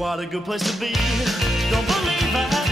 What a good place to be. Don't believe it.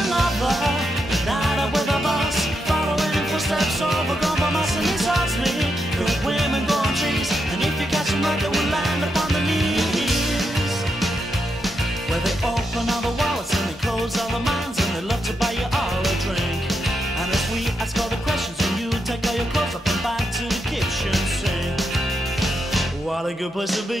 What a good place to be.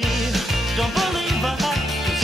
Don't believe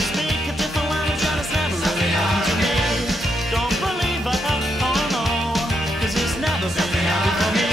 speak a different it's never me. Don't believe. Oh no. 'cause it's never for me.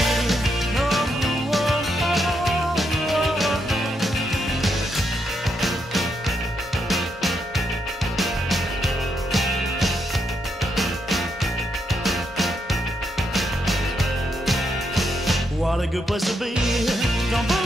What a good place to be.